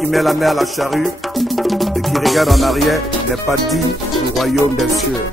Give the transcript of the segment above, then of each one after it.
qui met la main à la charrue et qui regarde en arrière n'est pas digne du royaume des cieux.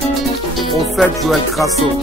Prophète Joël Crasso.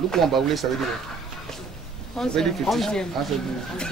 Luku Mbaoulé, ça veut dire Ça veut dire fétiche Onzième. Ah, ça veut dire-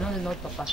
Non, de notre papa.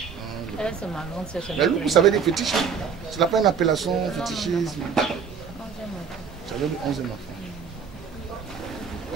Elle, c'est ma grande sœur. c'est Mais notre Luku, ça veut dire fétiche. hein? Ce n'est pas une appellation fétichisme. onzième enfant. Ça veut dire 11e enfant.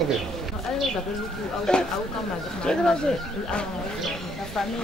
Ok. Elle les appelle beaucoup. Aouka. La famille.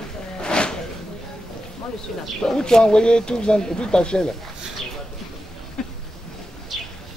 Moi, je suis là. Où tu as envoyé tout, toute ta chair là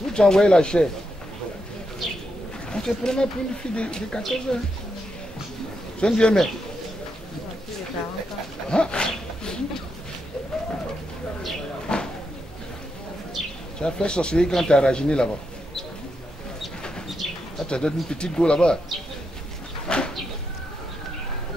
Où tu as envoyé la chair On te prenait pour une fille de, de 14 ans. C'est une vieille mère. Plus de 40 ans. Hein? Tu as fait sorcellerie quand tu as rajeuni là-bas. Là, tu as donné une petite go là-bas.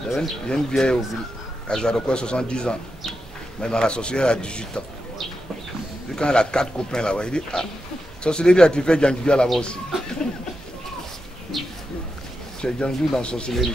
Il y a une vieille au ville, à Zarokoy, 70 ans. Mais dans la sorcellerie, elle a 18 ans. Puis quand elle a quatre copains là-bas, il dit Ah, sorcellerie, tu fais Djangbia là-bas aussi. Tu es Djangbia dans sorcellerie.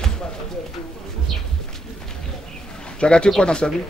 Tu as gâté quoi dans sa vie?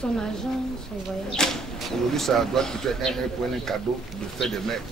Son agent, son voyage. Aujourd'hui, ça doit être un, un cadeau de fait de mec.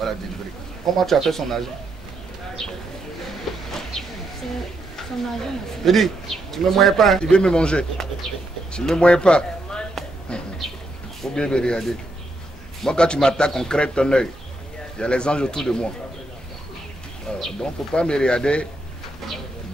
Voilà, délivrer. Comment tu as fait son son agent. Je dis, tu ne me moyens pas, hein, il veut me manger. Tu ne me moyens pas. Il faut bien me regarder. Moi, quand tu m'attaques, on crève ton œil. Il y a les anges autour de moi. Euh, donc, il ne faut pas me regarder.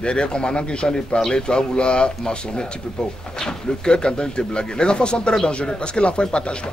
Derrière, comme maintenant que je suis en train de parler, tu vas vouloir m'assommer, tu ne peux pas. Le cœur quand on te blaguer. Les enfants sont très dangereux parce que l'enfant ne partage pas.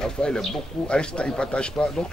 L'enfant, il est beaucoup, à l'instant, il ne partage pas. Donc,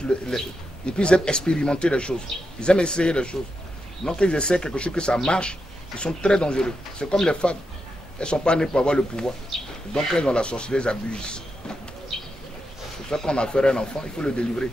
et puis, ils aiment expérimenter les choses. Ils aiment essayer les choses. Donc, ils essaient quelque chose que ça marche, ils sont très dangereux. C'est comme les femmes. Elles ne sont pas nées pour avoir le pouvoir. Donc, elles ont la sorcellerie, elles abusent. C'est pour ça qu'on a fait un enfant, il faut le délivrer.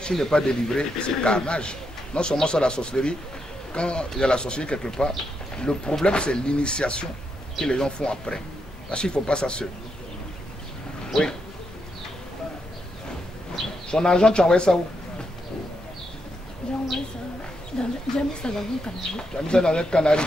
S'il n'est pas délivré, c'est carnage. Non seulement ça, la sorcellerie, quand il y a la sorcellerie quelque part, le problème, c'est l'initiation que les gens font après. Parce qu'il ne faut pas ça seul. Oui. Son argent, tu envoyé ça où? J'ai envoyé ça dans, j'ai mis ça dans un canal. Tu as mis ça dans un canari.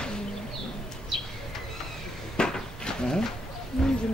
Mhm.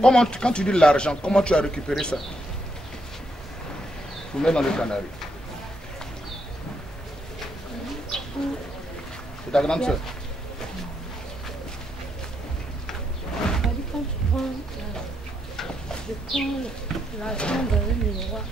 Comment, tu- quand tu dis l'argent, comment tu as récupéré ça? Tu mets dans le canari. C'est ta grande soeur. Quand tu prends, je prends l'argent dans un miroir.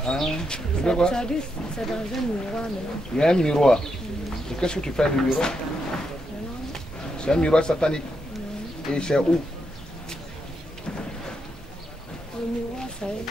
Dit c'est dans un miroir maintenant. Il y a un miroir. Et qu'est-ce que tu fais du miroir C'est un miroir satanique. Et c'est où Le miroir, ça est,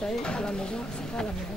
ça est à la maison, c'est pas à la maison.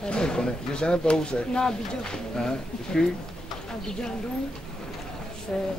Ça Je connais. Je ne sais même pas où c'est. Non, Abidjan. Hein Et puis, Abidjan, donc, c'est euh,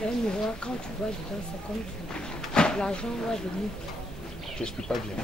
c'est un miroir. Quand tu vois dedans, c'est comme l'argent va venir. je n'explique pas bien.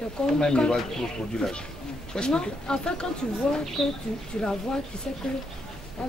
C'est comme Comment un quand- miroir pour produire l'argent Non, en fait, quand tu vois que tu, tu la vois, tu sais qu'elle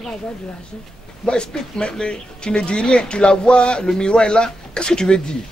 va avoir de l'argent. Bah explique, mais tu ne dis rien, tu la vois, le miroir est là. Qu'est-ce que tu veux dire?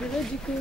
Je veux dire que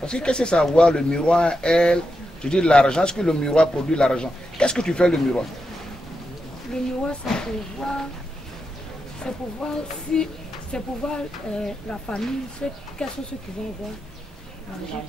Parce que qu'est-ce que ça voir le miroir, elle? Tu dis l'argent, est-ce que le miroir produit l'argent? Qu'est-ce que tu fais le miroir? le miroir, c'est pour voir, c'est pour voir si, c'est pour voir euh, la famille, ceux- quels sont ceux qui vont voir l'argent.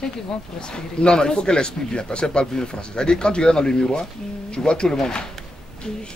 Ceux qui vont prospérer. Non, non, il faut qu'elle explique bien, parce qu'elle parle plus le français. C'est-à-dire, quand tu regardes dans le miroir, tu vois tout le monde.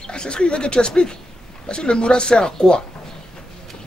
Ah, c'est ce qu'il veut que tu expliques. Parce que le miroir sert à quoi?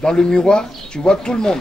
Dans le miroir, tu vois tout le monde.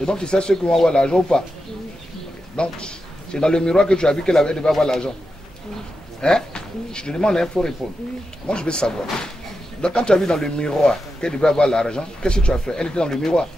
Et donc, tu sais ceux qui vont avoir l'argent ou pas? Donc, c'est dans le miroir que tu as vu qu'elle avait devait avoir l'argent. Hein? Je te demande, il faut répondre. Moi, je veux savoir. Donc, quand tu as vu dans le miroir qu'elle devait avoir l'argent, qu'est-ce que tu as fait? Elle était dans le miroir.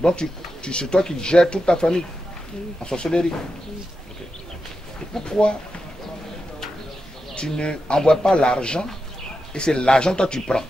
Donc, tu, c'est toi qui gères toute ta famille en sorcellerie. Et pourquoi tu ne envoies pas l'argent et c'est l'argent que toi tu prends?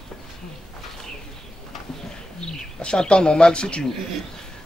Parce qu'en temps normal, si tu,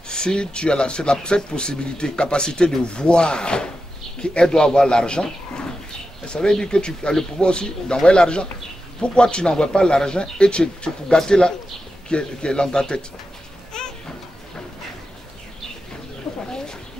si tu as la, la- cette possibilité, capacité de voir qu'elle doit avoir l'argent, ça veut dire que tu as le pouvoir aussi d'envoyer l'argent. Pourquoi tu n'envoies pas l'argent et tu, tu pour gâter là qui est, qui est dans ta tête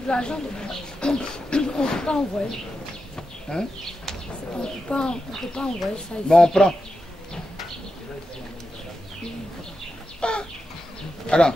l'argent, on ne peut pas envoyer. Hein? On ne peut pas, on peut pas envoyer ça ici. Bon, on prend. Ah. Attends.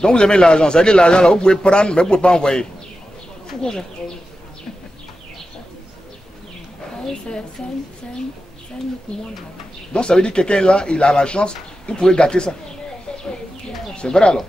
Donc vous aimez l'argent. Ça veut dire l'argent là, vous pouvez prendre, mais vous ne pouvez pas envoyer. Pourquoi ça Ah oui, c'est Donc ça veut dire que quelqu'un là, il a la chance, vous pouvez gâter ça. C'est vrai alors.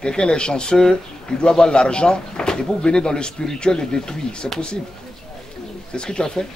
Quelqu'un est chanceux, il doit avoir l'argent, et vous venez dans le spirituel le détruire. C'est possible. C'est ce que tu as fait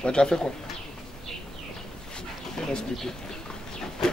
Tu as fait quoi? Tu vas m'expliquer. Euh,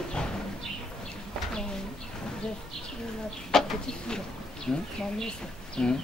Hum.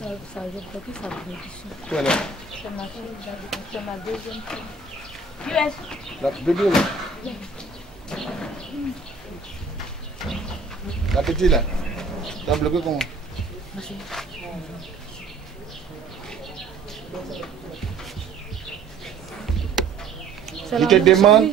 Ça, ça, j'ai bloqué sa bénédiction. Toi là, C'est ma fille, c'est ma deuxième fille. La bébé là. La petite là. Tu as bloqué comment? C'est Je te demande.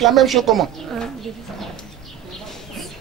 La même chose comment?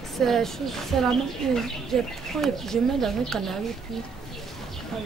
Ça. C'est la chose- même. euh, Je prends et puis je mets dans un canari et puis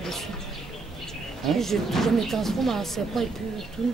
je. Hein? Je, je me transforme en serpent et puis de lui.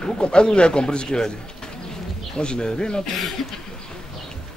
vous, que vous avez compris ce qu'il a dit Moi je n'ai rien entendu.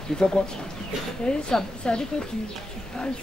Tu fais quoi? Ça, ça veut dire que tu, tu parles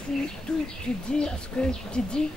tout, tu dis à ce que tu dis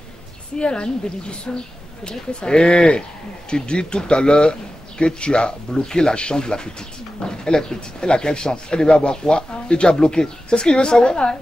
si elle a une bénédiction, peut-être que ça. Eh, tu dis tout à l'heure que tu as bloqué la chance de la petite. Elle est petite. Elle a quelle chance? Elle devait avoir quoi? Et tu as bloqué. C'est ce que je veux Non, savoir. elle, a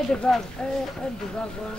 elle, devait, elle, elle devait avoir.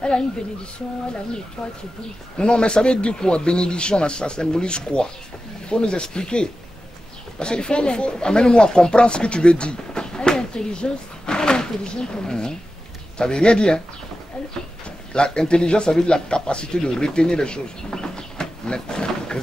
Elle a une bénédiction, elle a une étoile qui brille. Non, mais ça veut dire quoi? Bénédiction, là, ça symbolise quoi? Il faut nous expliquer. Parce qu'il faut, faut amener-nous à comprendre ce que tu veux dire. Elle est intelligente, elle est intelligente comme Mhm. Ça veut rien dire. Hein? L'intelligence, ça veut dire la capacité de retenir les choses.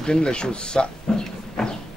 Les choses, ça.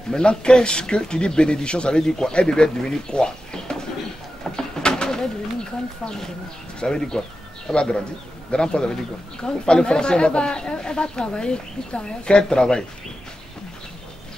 Maintenant, qu'est-ce que tu dis bénédiction Ça veut dire quoi? Elle devait devenir quoi? Elle devait devenir une grande femme demain. Ça veut dire quoi? Elle va grandir. Grande femme, ça veut dire quoi? Grande elle, français, va, elle, va elle, travailler plus tard. elle- Quel travail?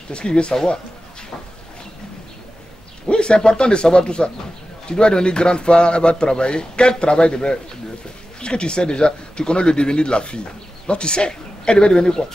C'est ce qu'il veut savoir. Oui, c'est important de savoir tout ça. Tu dois devenir grande femme, elle va travailler. Quel travail devait, devait faire? Puisque tu sais déjà, tu connais le devenir de la fille. Donc tu sais, elle devait devenir quoi?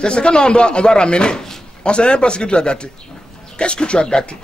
C'est ce que nous on, doit, on va ramener. On ne sait même pas ce que tu as gâté. Qu'est-ce que tu as gâté?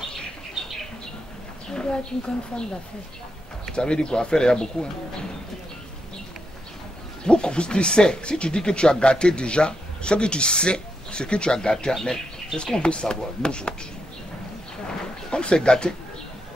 Elle doit être une grande femme d'affaires. Ça veut dire quoi? Affaire, il y a beaucoup. Hein. Beaucoup, tu sais, si tu dis que tu as gâté déjà, ce que tu sais, ce que tu as gâté en elle, c'est ce qu'on veut savoir, nous autres. Comme c'est gâté,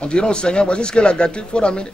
on dira au Seigneur, voici ce qu'elle a gâté, il faut ramener.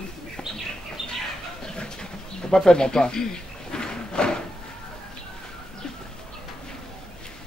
Il ne faut pas perdre mon temps.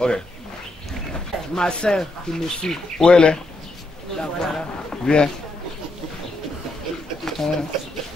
Ok. Ma soeur qui me suit, Où elle est? La voilà. Viens. Hein?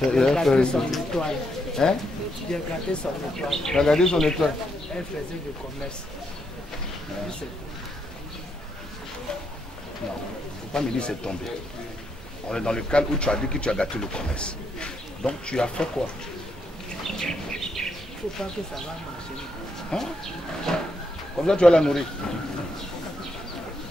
J'ai gâté son étoile. Hein? Gâté son étoile. Regardez son étoile. Elle faisait du commerce. C'est- Non, faut pas me dire c'est tombé. On est dans le cadre où tu as dit que tu as gâté le commerce. Donc tu as fait quoi? Faut pas que ça va marcher. Hein? Comme ça tu vas la nourrir.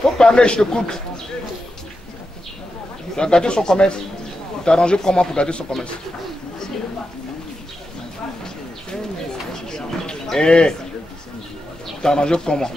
Faut parler, je t'écoute. Tu as gâté son commerce. Tu t'es arrangé comment pour gâter son commerce Eh, tu t'es arrangé comment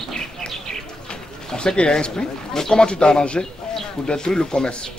On sait qu'il y a un esprit, mais comment tu t'es arrangé pour détruire le commerce?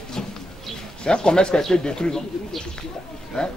C'est un commerce qui a été détruit, non? Hein?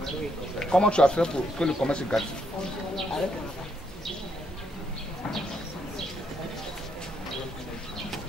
Comment tu as fait pour que le commerce se gâte?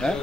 Hein?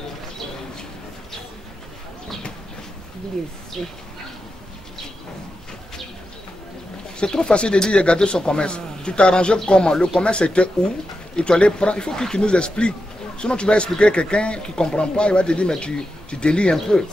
C'est trop facile de dire j'ai gâté son commerce. Tu t'es arrangé comment? Le commerce était où? Et tu allais prendre. Il faut que tu nous expliques. Sinon, tu vas expliquer à quelqu'un qui ne comprend pas. Il va te dire, mais tu, tu délies un peu.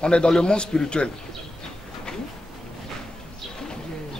On est dans le monde spirituel.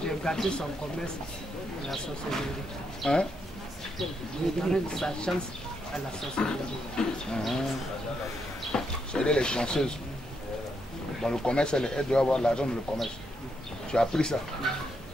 J'ai- gâté son commerce la sorcellerie. Hein? Donné sa chance à la sorcellerie. C'est les chanceuses. Dans le commerce, elle, elle doit avoir l'argent dans le commerce. Tu as appris ça.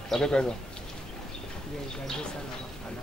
Tu as fait quoi ça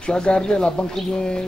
Tu as gardé à la banque ou bien.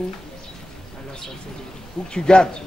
Ou tu gardes?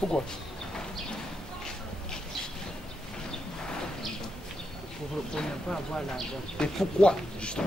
Pourquoi? Pour, pour ne pas avoir l'argent. Et pourquoi, justement?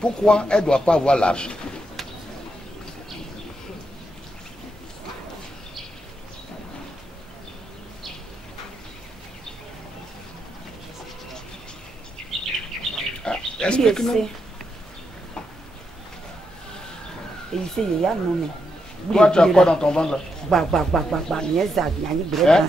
Pourquoi elle ne doit pas avoir l'argent Ah, Explique-nous. Nome. Toi, tu as quoi dans ton ventre gba gba nye za nyanyi gbere Hein?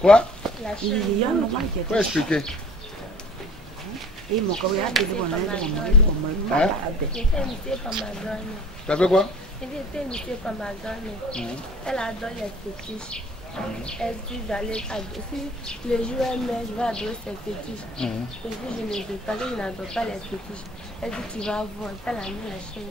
Quoi? Faut expliquer. Abe. J'étais grand-mère. Tu as fait quoi J'ai été invitée par ma grand-mère. Elle adore les fétiches. Elle dit d'aller adorer. Si le jour elle met, je vais adorer ses fétiches. Je dis, je ne veux pas, que je n'adore pas les fétiches. Elle dit, tu vas voir. Elle a mis la chaîne,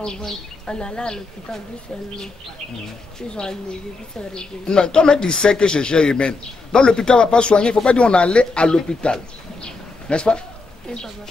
on voit. On allait à l'hôpital, puis c'est l'eau. Ils ont enlevé, puis c'est revenu. Non, toi-même, tu sais que c'est chair humaine. Donc l'hôpital ne va pas soigner. Il ne faut pas dire on allait à l'hôpital. N'est-ce pas?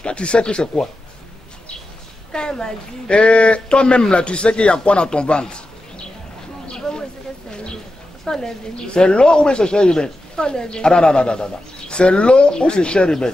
Toi, tu sais que c'est quoi quand elle m'a dit, Et toi-même, là, tu sais qu'il y a quoi dans ton ventre c'est l'eau ou c'est Attends, attends, attends, attends. C'est l'eau ou c'est chair humaine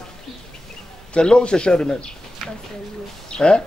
C'est l'eau ou c'est. Hein C'est l'eau.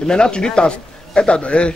Et maintenant, tu dis, t'as- elle t'a donné.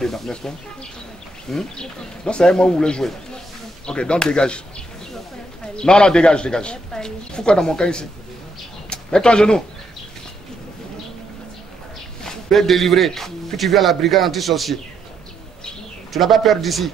Donc, N'est-ce pas Hmm? Donc, c'est moi où vous voulez jouer. Ok, donc dégage. Non, non, dégage, dégage. Pourquoi dans mon cas ici? Mets-toi à genoux. Tu es délivré. Puis tu viens à la brigade anti-sorcier. Tu n'as pas peur d'ici.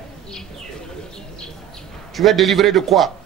Tu veux être délivré de quoi?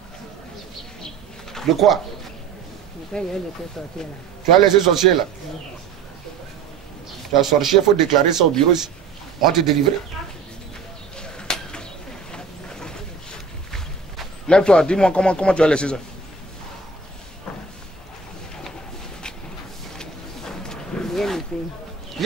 De quoi? Tu as laissé sorcier là. Tu as sorcier, il faut déclarer ça au bureau ici. On va te délivrer. Lève-toi, dis-moi comment, comment tu as laissé ça.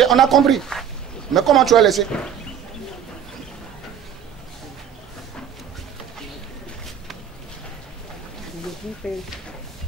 On a compris. Mais comment tu as laissé?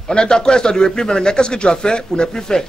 On est d'accord, ça ne devait plus, mais maintenant, qu'est-ce que tu as fait pour ne plus faire?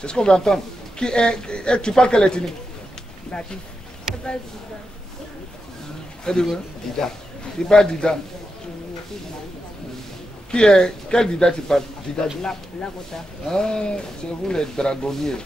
C'est ce qu'on veut entendre. Qui est, est- tu parles quelle ethnie? Dida. Tu parles Dida. Qui est, quel Dida tu parles? Dida. La la. Ah, c'est vous les dragonniers.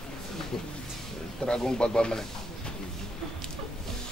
Dragon Babamane.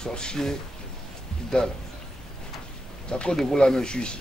Sorcier, Dal. C'est à cause de vous là même, je suis ici.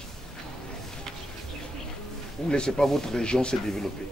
Vous ne laissez pas votre région se développer.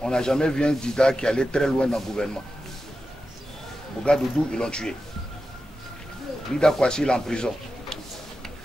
On n'a jamais vu un Dida qui allait très loin dans le gouvernement. Bougadoudou, ils l'ont tué? Lida Kwasi, il est en prison.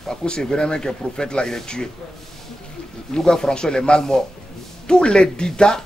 Par contre, c'est vraiment qu'un prophète là, il est tué. Louga François, il est mal mort. Tous les Dida,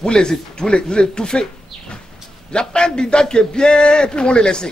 vous les, vous les, vous étouffez. Il n'y a pas un Dida qui est bien, et puis on les laisse.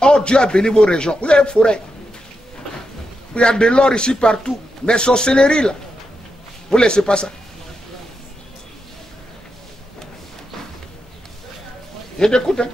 Oh, Dieu a béni vos régions. Vous avez forêt. Il y a de l'or ici partout. Mais sorcellerie là, vous ne laissez pas ça. Je t'écoute. Hein.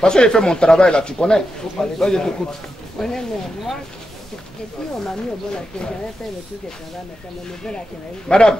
Parce que j'ai fait mon travail là, tu connais. Donc je t'écoute. Honnêtement, moi, depuis on m'a mis au bon la tête, j'avais fait le truc de travail, mais ça me levait la tête. Madame,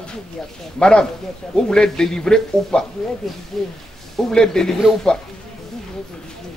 Madame, vous voulez être délivré ou pas? Délivrer. Vous voulez être délivré ou pas?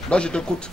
Donc je t'écoute.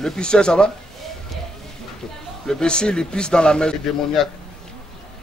Le pisseur, ça va? Le bécier, il pisse dans la main démoniaque.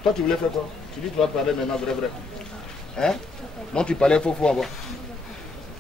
Toi, tu voulais faire quoi? Tu dis tu vas parler maintenant vrai, vrai. Hein? Non, tu parlais faux, faux avant.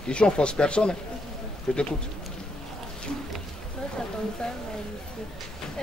Ici, on force personne. hein. Je t'écoute. Mais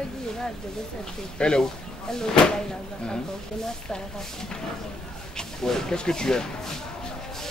ici. Elle est où? Elle est Sarah. Ouais, qu'est-ce que tu es?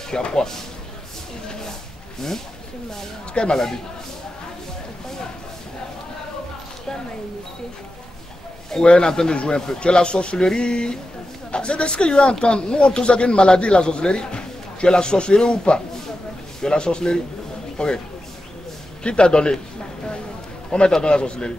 Tu as quoi? Hein? Malade. Quelle maladie? Ouais, elle est en train de jouer un peu. Tu as la sorcellerie? Ah, C'est ce que je vais entendre. Nous, on trouve ça qu'une maladie, la sorcellerie. Tu as la sorcellerie ou pas? As la sorcellerie. Ok. Qui t'a donné? Comment t'a donné la sorcellerie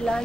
La.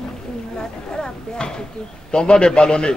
Ton ventre est ballonné.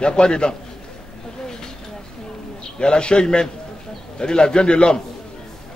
Il y a quoi dedans? Il y a la chair humaine. C'est-à-dire la viande de l'homme.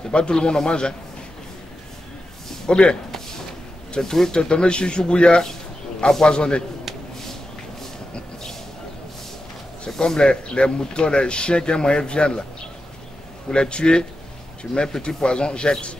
C'est pas tout le monde en mange. Hein. Ou bien C'est tombé chichoubouya empoisonné. C'est comme les, les moutons, les chiens qui ont moyen viande là. Pour les tuer, tu mets un petit poison, jette.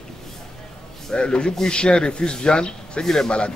Eh, Le jour où un chien refuse viande, c'est qu'il est malade.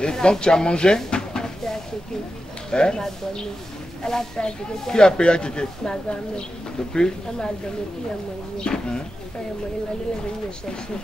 Et donc tu as mangé Elle a fait à quelqu'un. Hein? A. Qui a payé à quelqu'un Ma grand-mère. Depuis Elle m'a donné, puis elle m'a. Quand elle elle est venue me chercher.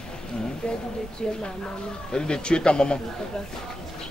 Elle dit de tuer ma maman. Elle a dit de tuer ta maman.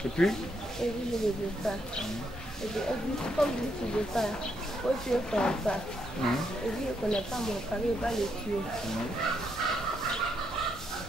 Et puis? Et puis je ne veux pas. Et puis elle dit, comme je ne veux pas, faut tuer. Et je ne connais pas mon papa, il va le tuer.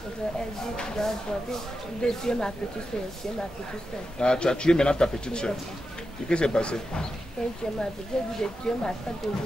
Elle dit, tu dois aborder, de tuer ma petite soeur, tuer ma petite soeur. ah, tu as tué maintenant ta petite soeur. Et qu'est-ce qui s'est passé? Ma petite, dit de tuer ma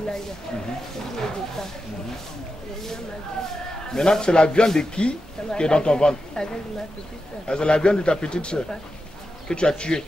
village. Je ne veux pas. Maintenant, c'est la viande de qui qui est dans ton ventre? Ça vient de ma petite soeur. Ah, C'est la viande de ta petite soeur que tu as tuée.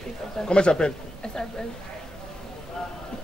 Comment elle s'appelle Elle s'appelle?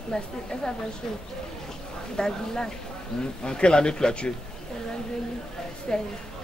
Ma sœur, elle s'appelle. Davila. Hmm, En quelle année tu l'as 16.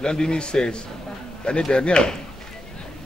L'an 2016. L'année dernière?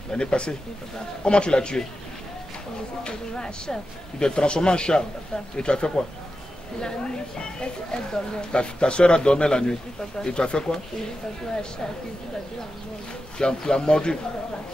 L'année passée? Comment tu l'as à chat. Tu t'es transformé en chat. Et tu as fait quoi? La nuit, elle, elle dormait. ta, ta soeur a dormi la nuit. Et tu as fait quoi? Tu as- tu l'as mordu.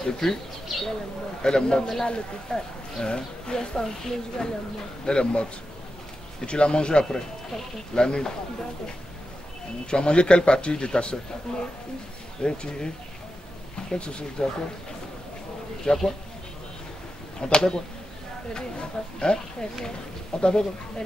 Et puis elle est morte. Elle est hein, elle est morte. Et tu l'as mangée après, la nuit. Tu as mangé quelle partie de ta soeur? Et tu. Quel souci? Tu as quoi? Tu as quoi? On t'a fait quoi? Hein? On t'a fait quoi? Hein.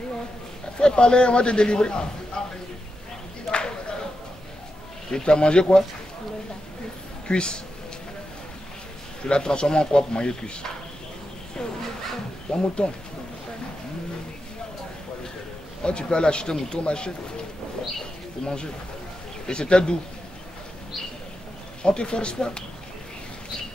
Fais parler, on va te délivrer. Et tu as mangé quoi? Cuisse. Tu l'as transformé en quoi pour manger cuisse Un mouton. Hmm. Oh, tu peux aller acheter un mouton, machin, pour manger. Et c'était d'où On te force pas.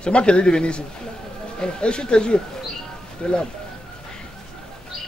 C'est moi qui ai dit de venir ici. Et sur tes yeux, tes larmes.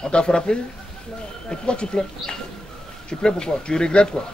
On t'a frappé Et pourquoi tu pleures? Tu pleures pourquoi? Tu regrettes quoi?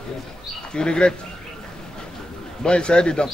Tu regrettes. Donc s'agit dedans.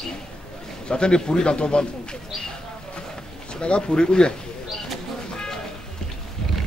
C'est en train de dans ton ventre. C'est d'accord pourrir ou bien?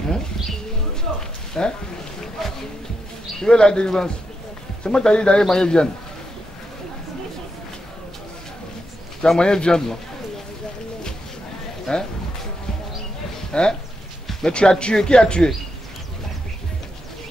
Hein Hein? Tu veux la délivrance? C'est moi qui t'ai dit d'aller manger viande. Tu as mangé viande, non? Hein? Hein? Mais tu as tué. Qui a tué?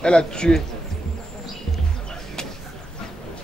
Elle a tué.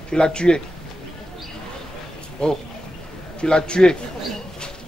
Tu l'as tué. Oh. Tu l'as tué.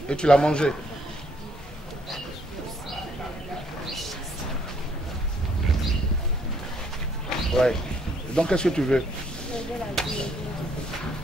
Et tu l'as mangé. Ouais. Donc qu'est-ce que tu veux?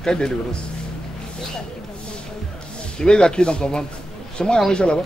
Quelle délivrance? Tu veux la qui dans ton ventre? C'est moi qui ai ça là-bas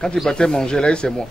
Quand tu partais manger là, c'est moi.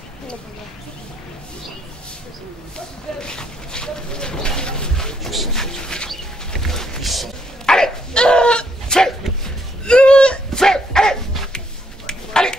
Allez Fais Fais Allez Allez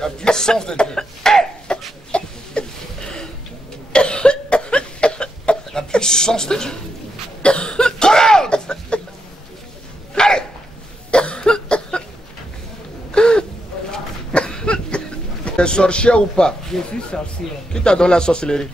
La puissance de Dieu. La puissance de Dieu. Commande Allez T'es sorcier ou pas? Je suis sorcière. Qui t'a donné la sorcellerie?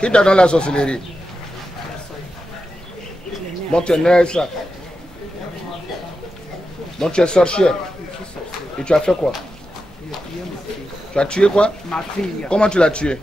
Qui t'a donné la sorcellerie? Donc tu es né. Donc tu es sorcière. Et tu as fait quoi? Tu as tué quoi? Ma fille, Comment tu l'as tué?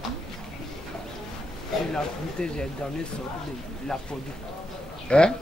Je l'ai goûté, j'ai donné la produit. Hein?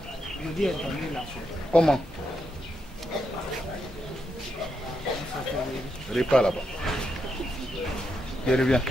Je lui ai donné la sortie. Comment? Repas là-bas. Je reviens.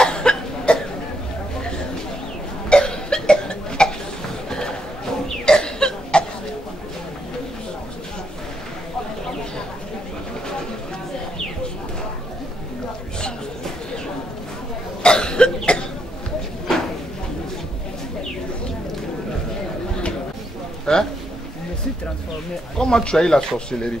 Tu as eu la sorcellerie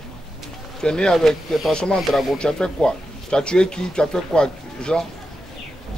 Tu es né avec, tu es transformé en dragon, tu as fait quoi? Tu as tué qui? Tu as fait quoi Jean?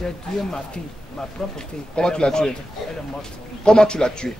J'ai tué ma fille, ma propre fille. Comment Elle tu l'as tuée? Elle est morte. Comment tu l'as tué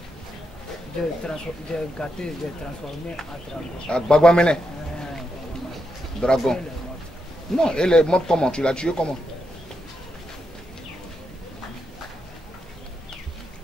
J'ai gâté, j'ai transformé en dragon. À Euh, Dragon. Elle. Non, elle est morte comment? Tu l'as tuée comment?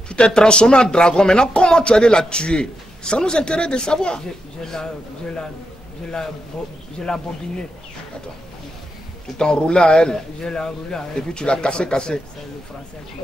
Tu t'es transformé en dragon. Maintenant, comment tu allais la tuer? Ça nous intéresse de savoir. Je, je la, je la, je la, bo- je la bobiné. Attends. Tu t'es enroulé à elle. Je l'ai enroulé à elle. Et puis tu l'as cassé, cassé. C'est le français qui.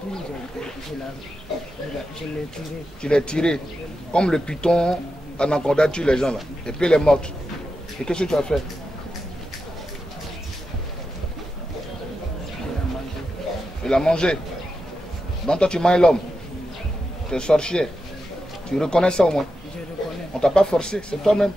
Puis je, je, la- je la- je l'ai tiré. Tu l'as tirée. Comme le python anaconda tue les gens là. Et puis elle est morte. Et qu'est-ce que tu as fait? Je l'ai mangé. Tu l'as mangé. Donc toi tu manges l'homme. Tu es sorcier. Tu reconnais ça au moins. Je reconnais. On t'a pas forcé, c'est toi-même.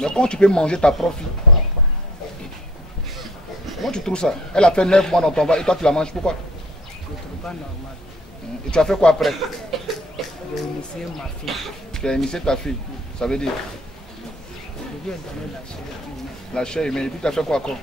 Mais comment tu peux manger ta fille Comment tu trouves ça? Elle a fait 9 mois dans ton ventre et toi tu la manges pourquoi? Je ne trouve pas normal. Et tu as fait quoi après? J'ai initié ma fille. Tu as initié ta fille. Ça veut dire? Je lui ai donné la chair humaine. la chair humaine. Et puis tu as fait quoi encore?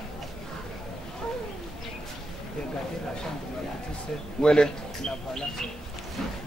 J'ai gardé la chambre de ma petite soeur. Où elle est? La voilà.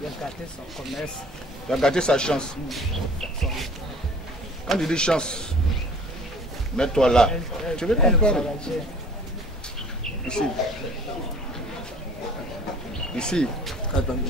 J'ai gardé son commerce. Tu as gâté sa chance. Quand tu dis chance, mets-toi là. Elle- elle- Tu veux comprendre? Ici. Ici. Elle vendait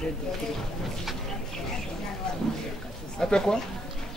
des trucs. Fait quoi?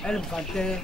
Elle vendait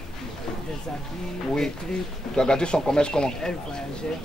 des habits, Oui. des trucs. Tu as gâté son commerce comment? Elle voyageait.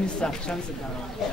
Mis sa chance dans.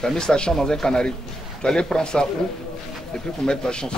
Tu as mis sa chance dans un canari. Tu allais prendre ça où Et puis pour mettre ta chance.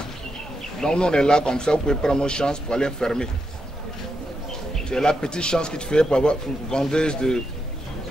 Donc nous on est là comme ça, vous pouvez prendre nos chances pour aller fermer. C'est la petite chance qui te fait pour avoir une vendeuse de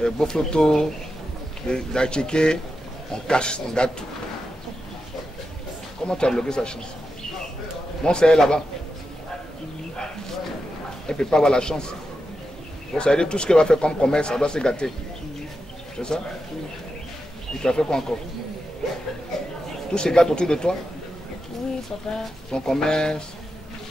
euh, Bofoto, de- d'Acheke, on cache, on gâte tout. Comment tu as bloqué sa chance? Non, c'est là-bas. Elle ne peut pas avoir la chance. Donc ça veut dire tout ce qu'elle va faire comme commerce, ça doit se gâter. C'est ça Et tu as fait quoi encore Tout se gâte autour de toi Oui, papa. Ton commerce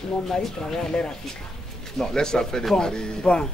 Mon mari travaille à l'air Afrique. Non, laisse ça faire des Bon, maris. bon,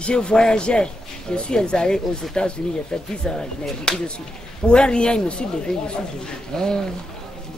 je voyageais. Je suis allé aux États-Unis, j'ai fait 10 ans à l'université. Je suis. Pour rien, il me suis levé, je suis levé.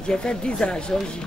J'ai fait 10 ans à Georgie.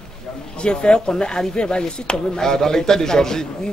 J'ai fait comme arrivé là-bas, je suis tombé malade. Ah, dans l'État de Georgie. Oui,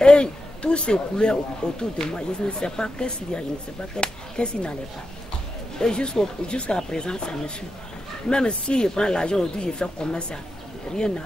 oui. Et tout se coulait autour de moi. Je ne sais pas qu'est-ce qu'il y a, je ne sais pas qu'est- qu'est-ce qui n'allait pas. Et jusqu'à présent, ça me suit. Même si je prends l'argent aujourd'hui, je fais comme ça. Rien n'a-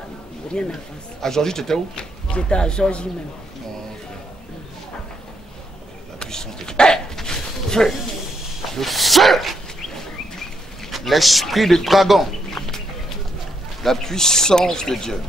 rien n'avance. À Georgie, tu étais où? J'étais à Georgie même. La puissance de Dieu. Feu Le feu L'esprit de dragon. La puissance de Dieu.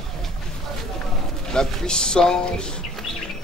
La puissance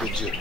de Dieu.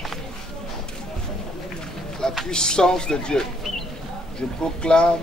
La puissance de Dieu. Je proclame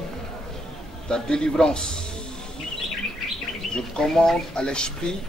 ta délivrance. Je commande à l'esprit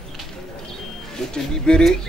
de te libérer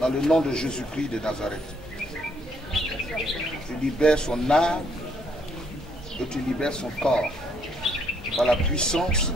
dans le nom de Jésus-Christ de Nazareth. Tu libères son âme et tu libères son corps par la puissance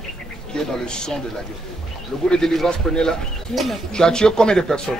qui est dans le sang de l'agneau. Le goût de délivrance, prenez-la. Tu as tué combien de personnes?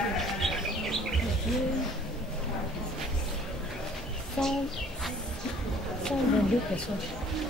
Personnes.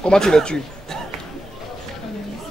Comment tu les tues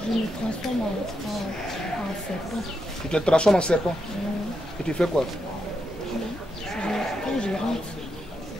Je me transforme en, en, en serpent. Tu te transformes en serpent. Et tu fais quoi Je- quand je rentre,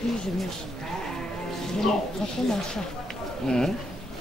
puis je me, je me transforme en chat. Mhm.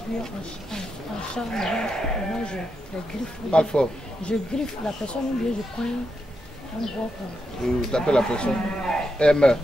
Puis en, en, chat, maintenant, je, je griffe. Parle fort. Je griffe la personne ou bien je prends un bois. quoi. Tu appelles la personne. Elle meurt.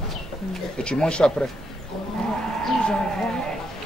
Et tu manges après. Puis j'envoie,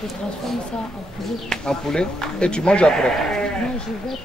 je transforme ça en poulet. En poulet. Et tu manges après. Moi, je vais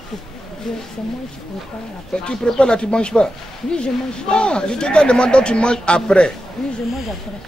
C'est moi qui prépare tu prépares là, tu manges pas. Oui, je mange. Ah, je te demandant, tu manges après. Oui, je mange après.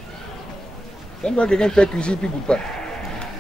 Tu vois quelqu'un qui fait cuisine puis il goûte pas.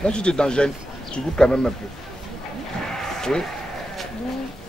Quand tu te dans gêne, tu goûtes quand même un peu. Oui.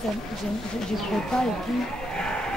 C'est- je, je, je prépare et puis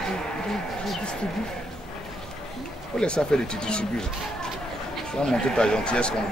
je, je, je distribue. Faut laisser ça faire des petites distributions. Tu vas monter ta gentillesse comme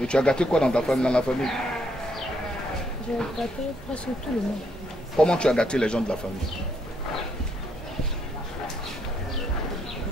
Et tu as gâté quoi dans ta famille, dans la famille? J'ai gâté presque tout le monde. Comment tu as gâté les gens de la famille?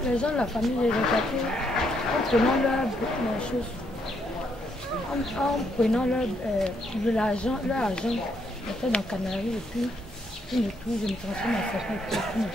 Les gens de la famille, j'ai gâté en prenant leur leurs choses. En, en prenant leur, euh, de l'argent, leur argent, dans Canary et puis tout le tout, je me transforme en serpent et puis le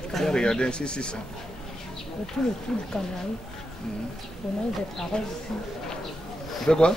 du, du Canary. ainsi, si ça. Et tout le tout du Canary. Prenant des paroles Tu fais quoi? Des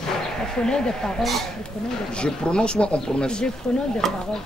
paroles, je prenais des paroles. Je prononce ou on prononce? Je prenais des paroles.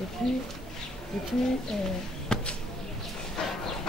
Et puis, et puis, euh,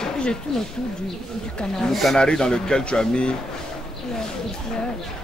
et puis je tourne autour du, du canal. Le canari dans lequel tu as mis,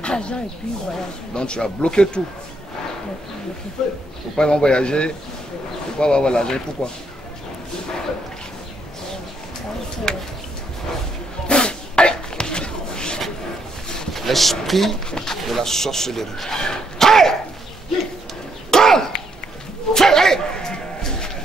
L'argent et puis voyage. donc tu as bloqué tout. Le- le- Faut pas voyager, faut pas avoir l'argent. Pourquoi? L'esprit de la sorcellerie. Hey Comme Fais, allez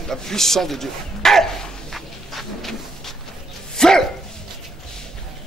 La puissance de Dieu. Hey Fais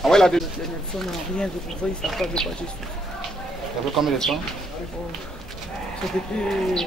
Envoie la deux. Les médecins n'ont rien de pouvoir, ils ne savent pas de quoi je suis. Ça fait combien de temps? Ça fait plus.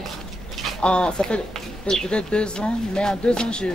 en- ça fait peut- peut-être deux ans, mais en deux ans, je,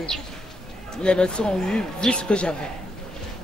les médecins ont vu, vu ce que j'avais.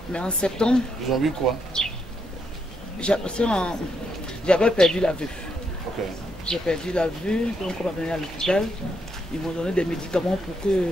Mais en septembre, Ils ont vu quoi? J'avais perdu la vue. J'ai perdu la vue, donc on m'a amené à l'hôpital. Ils m'ont donné des médicaments pour que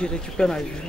je récupère ma vue.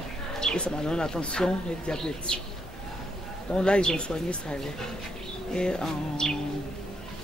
Et ça m'a donné la tension et le diabète. Donc là, ils ont soigné, ça allait. Et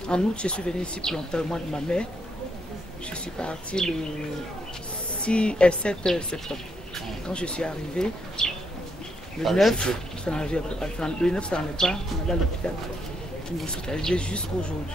en, en août, je suis venue ici planter le mois de ma mère. Je suis partie le 6 et 7 septembre. Quand je suis arrivée, le Ah, 9, c'était- ça n'allait pas. Le 9, ça n'allait pas. On allait à l'hôpital. Ils m'ont hospitalisé jusqu'aujourd'hui.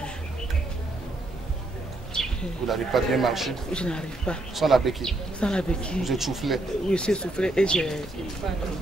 Vous n'avez pas bien marché Je n'arrive pas. sans la béquille. Sans la béquille. Vous êtes soufflé. Oui, j'ai soufflé et j'ai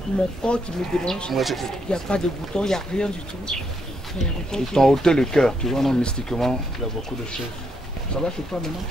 mon corps qui me démange. Ouais, Il n'y a pas de bouton, il n'y a rien du tout. Il Ils qui- t'ont ôté le cœur. Tu vois, non, mystiquement, il y a beaucoup de choses. Ça va chez toi maintenant?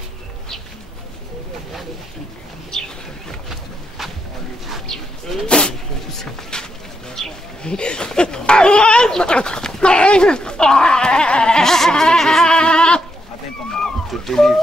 Te délivre.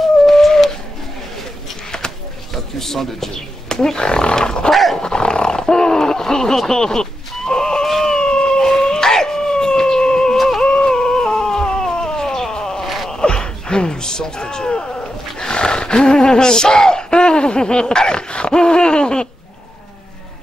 La puissance de Dieu. Puissance de Dieu.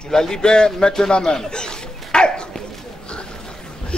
Tu la libères maintenant même.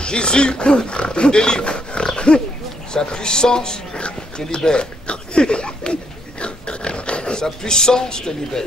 Jésus te délivre. Sa puissance te libère. Sa puissance te libère.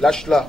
Lâche-la.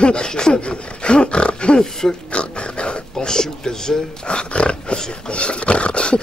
Lâchez sa. Le feu consume tes dans ce corps.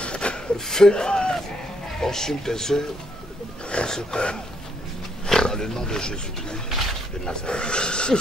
Le feu consume tes œuvres dans ce corps. Le nom de Jésus-Christ de Nazareth.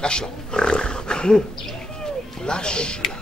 Lâche-la. Lâche-la.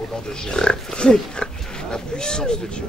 Au nom de Jésus. La puissance de Dieu.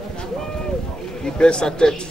Libère sa tête.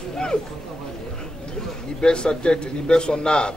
Libère sa tête. Libère son âme.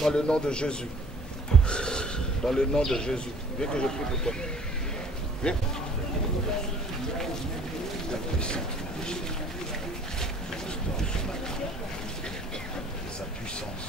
Dans le nom de Jésus. Dans le nom de Jésus. Viens que je prie pour toi. Viens. La puissance de Jésus. Sa puissance.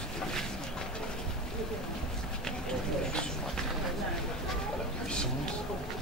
La puissance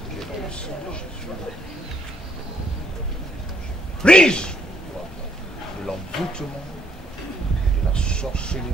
qui est dans le sang de Jésus. L'emboutement de la sorcellerie.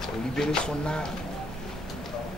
Pour libérer son âme.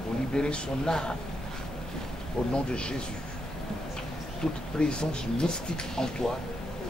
Pour libérer son âme. Au nom de Jésus. Toute présence mystique en toi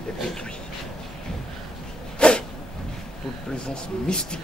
est détruite. Toute présence mystique.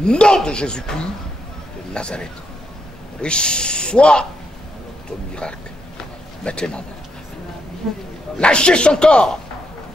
nom de Jésus-Christ de Nazareth, reçois ton miracle maintenant. Lâchez son corps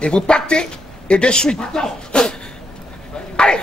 et vous partez et de suite. Allez.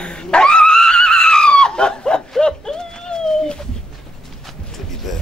Je libère.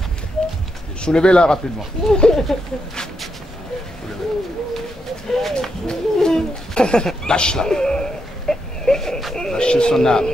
Soulevez-la rapidement. Lâche-la. Lâchez son âme.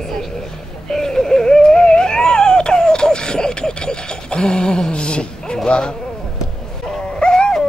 Si tu vas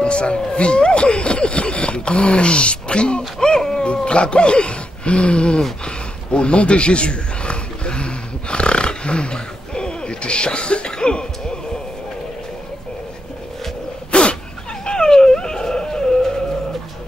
dans sa vie, l'esprit de dragon, au nom de Jésus, je te chasse.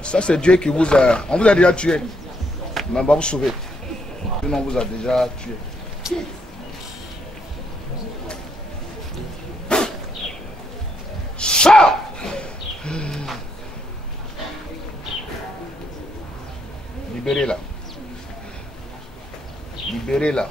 Ça, c'est Dieu qui vous a. On vous a déjà tué. Mais on va vous sauver. Sinon, on vous a déjà tué. Sors Libérez-la. Libérez-la.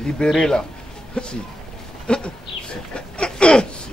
Libérez-la. Si. Si.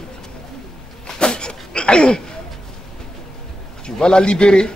Tu vas la libérer.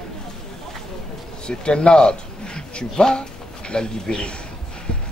C'est un ordre. Tu vas la libérer.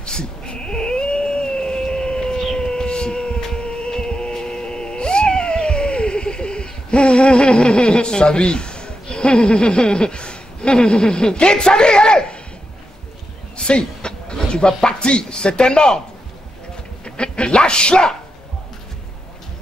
Si. Si. Si. Sa. Quitte sa vie, allez? Si. Tu vas partir. C'est un ordre. Lâche-la.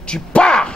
Tu pars.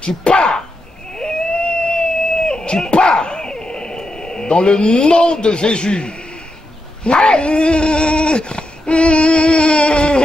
Tu pars. Tu pars. Dans le nom de Jésus. Allez.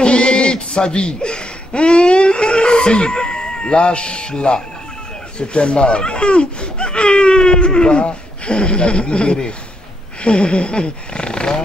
Quitte sa vie. Si. Lâche-la. C'est un ordre. Tu vas la libérer. Tu vas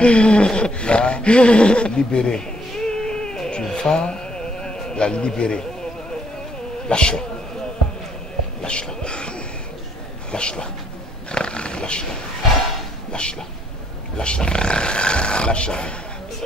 la libérer. Tu vas la libérer. Lâche-la. Lâche-la. Lâche-la. Lâche-la. Lâche-la. Lâche-la. Lâche-la.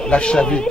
Lâche la vie.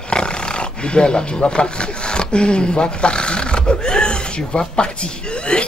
Libère-la. Tu vas partir. Tu vas partir. Tu vas partir.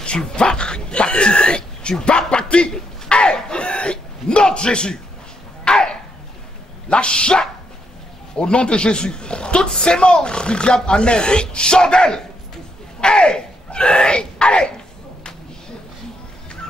Tu vas partir. Tu vas partir. Hey! Notre Jésus. Hey! Lâche-la. Au nom de Jésus. Toutes ces morts du diable en elle. Sors d'elle. Hey! Allez!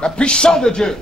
La puissance de Dieu.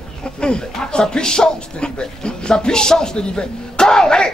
Sa puissance te libère. Sa puissance te libère. Corps, allez!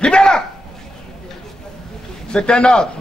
Libère-la! C'est un ordre.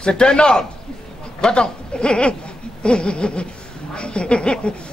C'est un ordre. Va-t'en.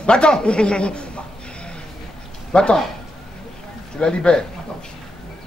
Va-t'en. Va-t'en. Tu la libères.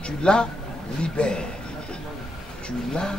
Tu la libères. Tu la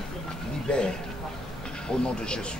libères. Au nom de Jésus.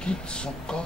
Quitte son corps.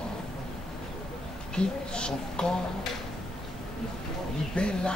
Quitte son corps. Libère-la.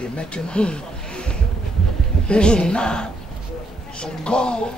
Et maintenant, libère son âme, son corps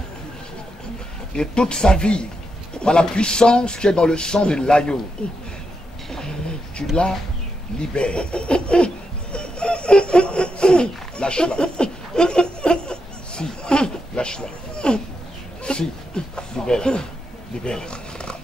et toute sa vie par la puissance qui est dans le sang de l'agneau. Tu la libères. Si, lâche-la. Si, lâche-la. Si, libère-la. Libère-la.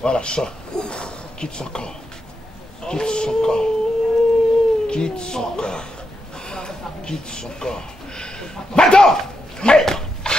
Voilà, sors. Quitte son corps. Quitte son corps. Quitte son corps. Quitte son corps. Maintenant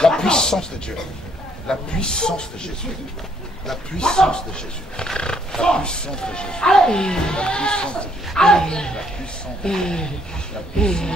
la puissance de Dieu. La puissance de Jésus. La puissance de Jésus. La puissance de Jésus. La puissance de Jésus. La puissance de Jésus. La puissance.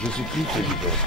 Jésus-Christ te libère.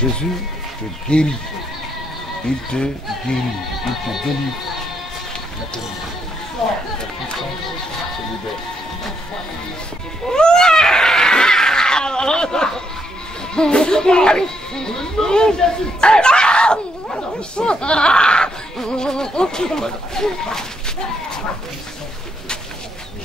Jésus te guérit. Il te guérit. Il te délivre. La puissance te libère.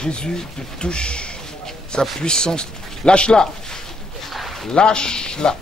Jésus te touche sa puissance. Lâche-la. Lâche-la.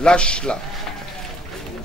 Lâche-la.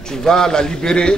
Tu vas la libérer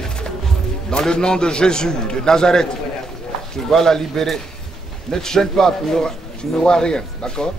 dans le nom de Jésus de Nazareth. Tu vas la libérer. Ne te gêne pas, tu n'auras rien, d'accord?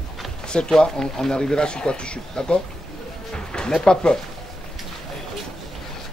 Toi, on, arrivera sur tout de suite, d'accord? N'aie pas peur.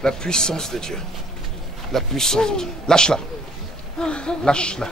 La puissance de Dieu. La puissance de Dieu. Lâche-la. Lâche-la.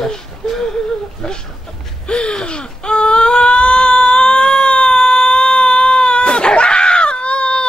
Lâche-la. Lâche-la.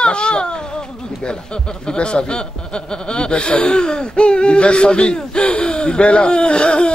Lâche-la. Libère-la. Libère sa vie. Libère sa vie. Libère sa vie. Libère-la.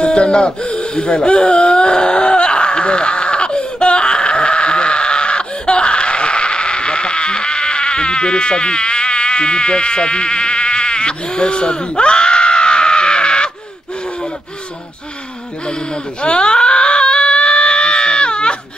C'est un arbre. Libère-la. Libère-la. Il va partir et libérer sa vie. Tu libères sa vie. Tu libères sa vie. Par la puissance qui est dans le nom de Jésus. La puissance de Jésus.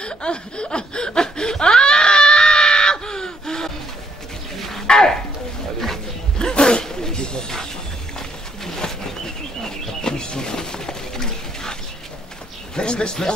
Laisse, laisse, laisse.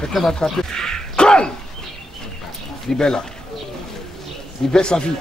Quelqu'un va attraper. Colle Libère-la. Libère sa vie.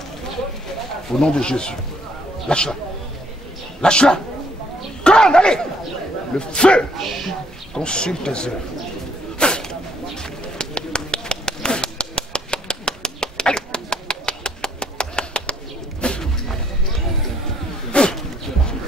Au nom de Jésus. Lâche-la. Lâche-la. Colle, allez Le feu consume tes œuvres.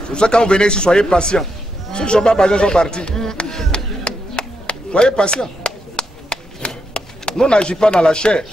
C'est pour ça quand vous venez ici, soyez patient. Ceux qui ne sont pas patients sont partis. Soyez patient. Nous on n'agit pas dans la chair.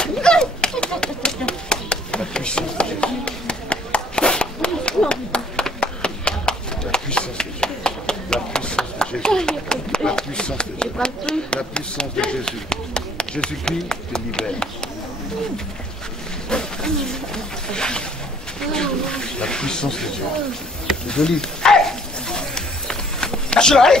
Lâche-la, allez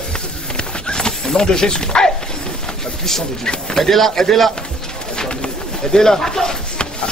Au nom de Jésus. Allez La puissance de Dieu. Aidez-la, aidez-la. Aidez-la.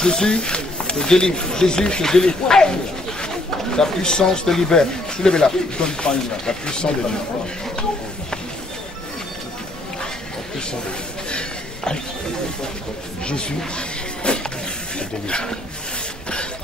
Jésus te délivre. Jésus te délivre. La puissance te libère. Soulevez-la. La puissance de Dieu. La puissance de Dieu. Allez. Jésus te délivre.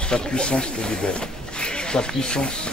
Sa puissance te libère. Sa puissance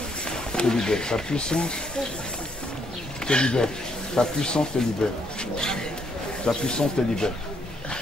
te libère. Sa puissance te libère. Sa puissance te libère. Sa puissance te libère.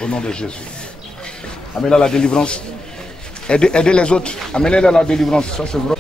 Au nom de Jésus. Amenez-la à la délivrance. Aidez, aidez les autres. Amenez-la à la délivrance. Ça, c'est vrai.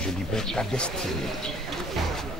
Je libère ta destinée.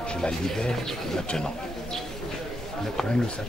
Je la libère maintenant. Ne prenez le sac.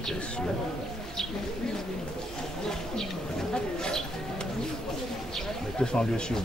Mettez son lieu sur.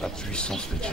La puissance de Dieu.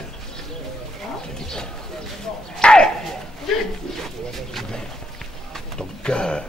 Ton cœur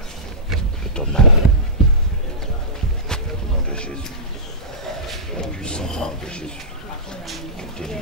et ton âme. Au nom de Jésus. La puissance nom de Jésus. te délivre.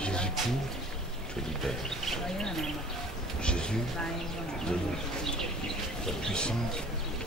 Jésus-Christ te libère. Jésus te délivre. Sa puissance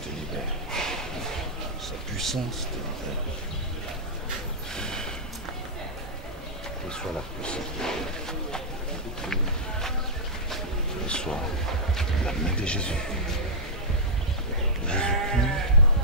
te libère. Sa puissance te libère. Reçois la puissance de Dieu. Reçois la main de Jésus. Jésus-Christ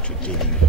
te délivre.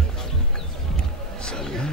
Sa main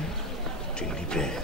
te libère.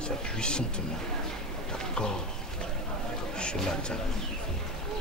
Sa puissante main t'accorde ce matin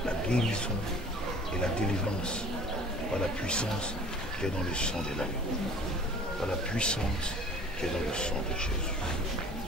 la guérison et la délivrance par la puissance qui est dans le sang de l'agneau. Par la puissance qui est dans le sang de Jésus.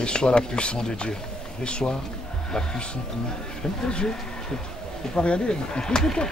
Reçois la puissance de Dieu. Reçois la. Ferme tes yeux. Il ne faut pas regarder. Implique-toi.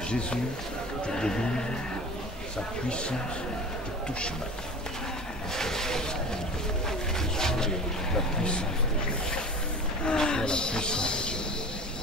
Jésus te délivre. Sa puissance te touche. La puissance de Jésus.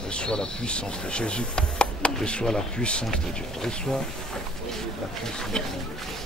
Reçois la puissance de Jésus. Reçois la puissance de Dieu. Reçois la puissance de Dieu.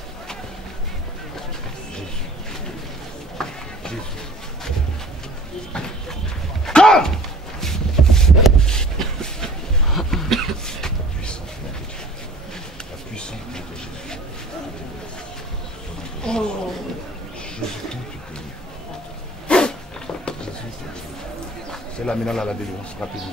Rapidement.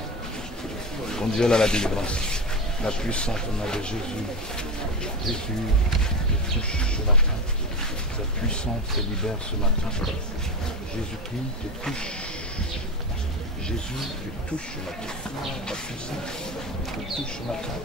Conduisez là la délivrance. La puissance main de Jésus. Jésus te touche ce matin. Sa puissance te libère ce matin. Jésus-Christ te touche. Jésus te touche ce matin. La puissance te touche ce matin.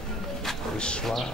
Reçois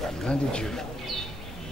la main de Dieu.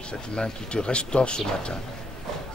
Cette main qui te restaure ce matin.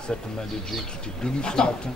Cette main de Dieu qui te délivre ce matin.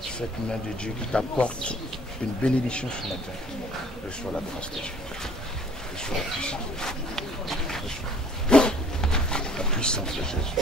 Cette main de Dieu qui t'apporte une bénédiction ce matin. Reçois la grâce de Dieu. Reçois la puissance de Dieu. La puissance de Jésus.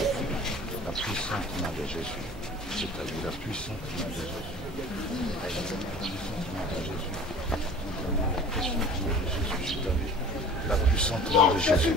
La puissante main de Jésus. C'est ta vie, la puissante main de Jésus. La puissante main de Jésus. La puissante main de Jésus. La de Jésus.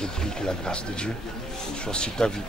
Je prie que la grâce de Dieu soit sur ta vie.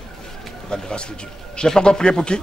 La grâce de Dieu. Je n'ai pas encore prié pour qui?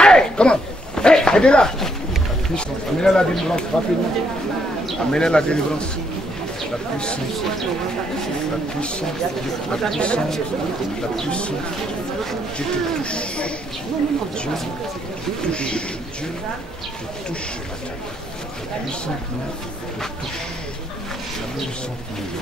Hey, comment Hey, aidez-la Amenez la délivrance rapidement. Amenez la délivrance. La puissance. La puissance. La puissance. La puissance. Dieu te touche. Dieu te touche. Dieu te touche. La puissante main te touche. La puissante main de Dieu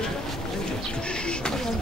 te touche matin.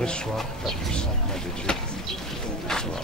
Reçois la puissante main de Dieu. Reçois.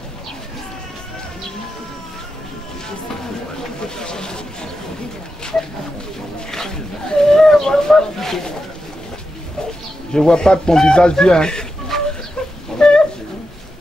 Je vois pas ton visage bien.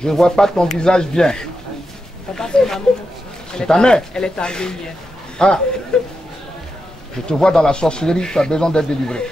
Je vois pas ton visage bien. Papa, c'est ta mère Elle est arrivée hier. Ah Je te vois dans la sorcellerie, tu as besoin d'être délivré.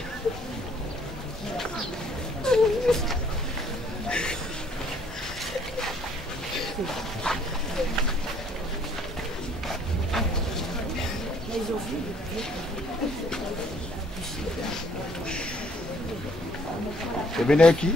C'est venu qui?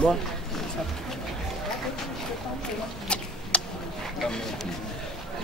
Moi,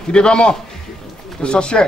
Qui devant moi Le sorcier.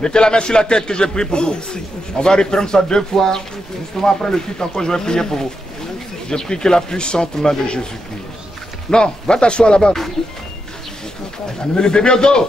Mettez la main sur la tête que je prie pour vous. On va reprendre ça deux fois. Justement après le titre encore, je vais prier pour vous. Je prie que la puissante main de Jésus-Christ. Non, va t'asseoir là-bas. Le bébé au dos.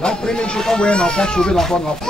Là, prenez, je pas un enfant, sauver l'enfant de l'enfant.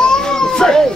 Hey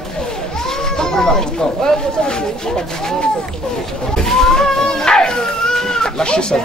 Lâchez sa vie.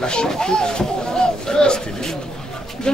Lâchez toute sa destinée.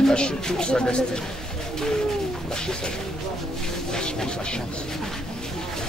Lâchez toute sa destinée. Lâchez sa vie. Laissons sa chance.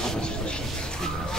Laissons sa chance.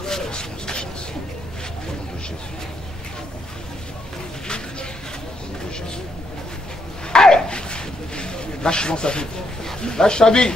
Laissons sa chance. Au nom de Jésus. Au nom de Jésus. Hey Lâche-moi sa vie. Lâche sa vie.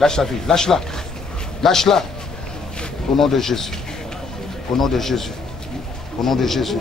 Lâche sa vie. Lâche-la. Lâche-la. Au nom de Jésus. Au nom de Jésus. Au nom de Jésus.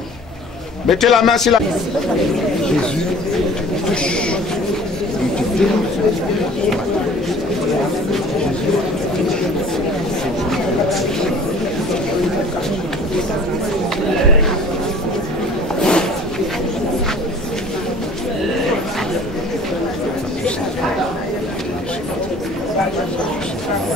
Mettez la main sur la... Jésus.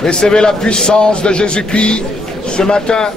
Recevez la puissance de Jésus-Christ ce matin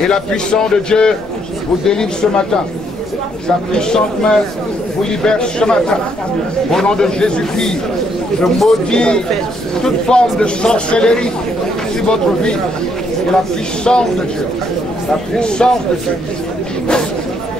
et la puissance de Dieu vous délivre ce matin. Sa puissante main vous libère ce matin. Au nom de Jésus-Christ, je maudis toute forme de sorcellerie sur votre vie. Et la puissance de Dieu. La puissance de Dieu.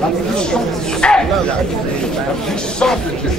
La puissance de Dieu. La puissance de Dieu.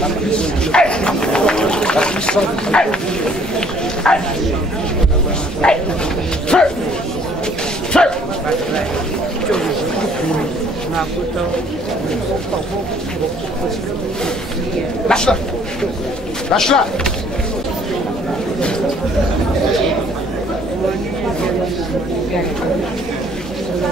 La puissance, la puissance de Dieu. Feu! Feu! Lâche-la! Lâche-la!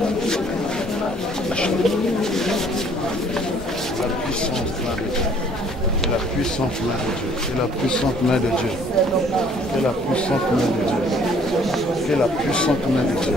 La puissante main de Dieu. C'est la puissante main de Dieu. C'est la puissante main de Dieu. C'est la puissante main de Dieu. La puissante main de Dieu.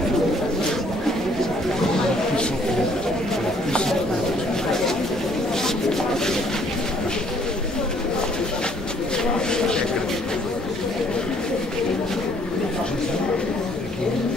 La puissante main de Dieu.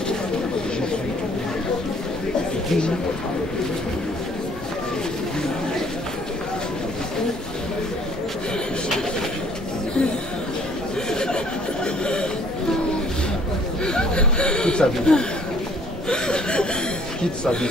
Quitte sa vie. Quitte sa vie.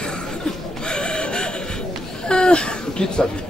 Quitte sa vie.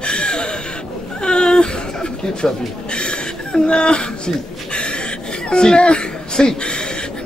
Quitte sa vie. Non, Si. Si. Si.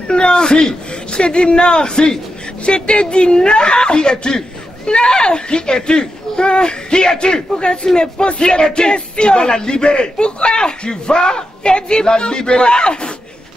non. Si. J'ai dit non. Si. Je t'ai dit non. Qui es-tu? Non. Qui es-tu? Ah, Qui es-tu? Pourquoi tu me poses Qui cette es-tu? Tu question? vas la libérer. Pourquoi? Tu vas dit la pourquoi? libérer.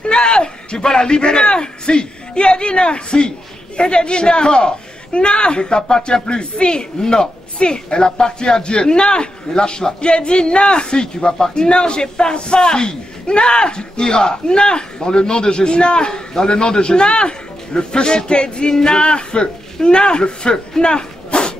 Non. Tu vas la libérer. Non. Si. J'ai dit non. Si. Je t'ai dit Ce non. corps Non. ne t'appartient plus. Si. Non. Si. Elle appartient à Dieu. Non. Et lâche-la. J'ai dit non. Si tu vas partir. Non, je pars pas. Si. Non. Tu iras. Non. Dans le nom de Jésus. Non. Dans le nom de Jésus. Non. Le feu Je t'ai dit non. Le feu. Non. Le feu. Non.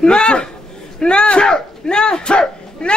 Non. feu. Non. Non. Feu. Non.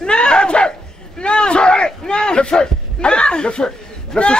Non. Le feu. Non. Non. Le feu. Allez, Non. le feu. Le feu.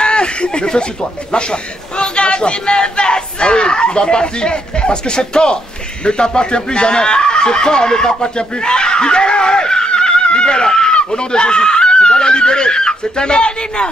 Le feu sur toi. Lâche-la. Pourquoi tu me fais ça Ah oui, tu vas partir. Parce que ce corps ne t'appartient plus jamais. Ce corps ne t'appartient plus. Libère-la. Libère-la. Au nom de Jésus. Tu vas la libérer. C'est un homme.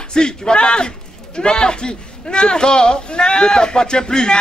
Si, tu vas Non. partir. Tu vas partir. Non. Ce corps Non. ne t'appartient plus. Non.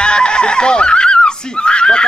Ce corps. Si, va-t'en.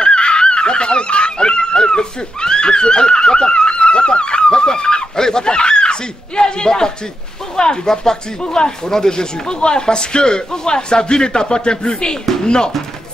Va-t'en, allez, allez, allez, le feu. Le feu, allez, va-t'en. Va-t'en, va-t'en. Allez, va-t'en. Si, tu vas partir. Pourquoi? Tu vas partir. Pourquoi? Au nom de Jésus. Pourquoi? Parce que Pourquoi? sa vie ne t'appartient plus. Si. Non.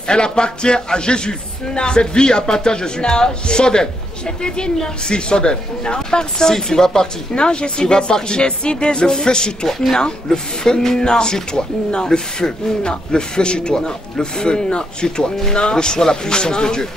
Elle appartient à Jésus. Non. Cette vie appartient à Jésus. Sors d'elle. Je te dis non. Si, d'elle. Non. Par Si, tu vas partir. Non, je suis Tu vas partir. Je suis désolée. Le feu sur toi. Non. Le feu Non. sur toi. Non. Le feu. Non. Le feu sur toi. Non. Le feu Non. sur toi. Non. Reçois la puissance Non. de Dieu.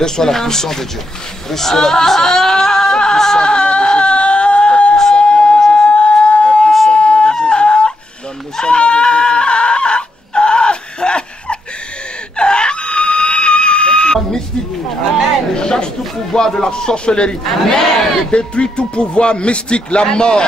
Reçois la puissance de Dieu. Reçois Ah. La puissance. La puissance de Jésus. La puissance de Jésus. mystique. Et chasse tout pouvoir de la sorcellerie. Et détruit tout pouvoir mystique, la mort,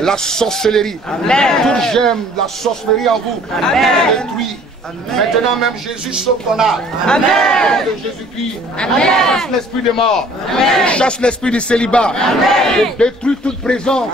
la sorcellerie. Tout j'aime la sorcellerie en vous. Détruit. Maintenant même Jésus sauve ton âme. Au nom de Jésus-Christ. Chasse l'esprit de mort. Chasse l'esprit du célibat. Et détruit toute présence.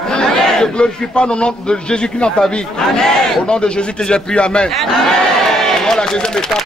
Ne glorifie pas le nom de Jésus-Christ dans ta vie. Au nom de Jésus que j'ai prié. Amen. Voilà la deuxième étape.